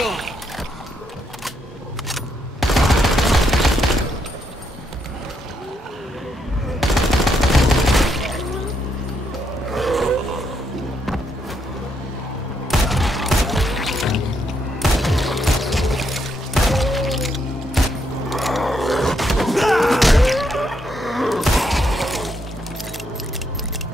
Oh.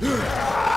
Ugh!